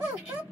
Yeah.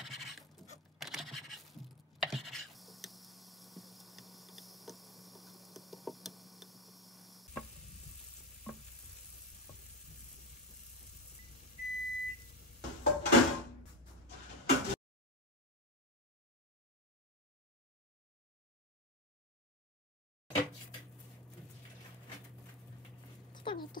숟갈부터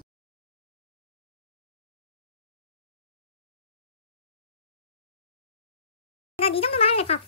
난이 네 정도만 할래 밥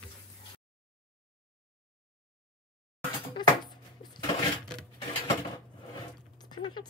밥만 할게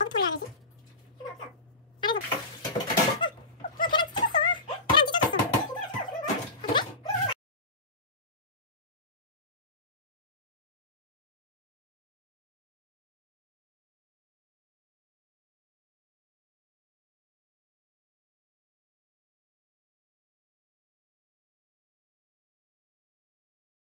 어떻게 하지.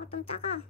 어, 좀 작아.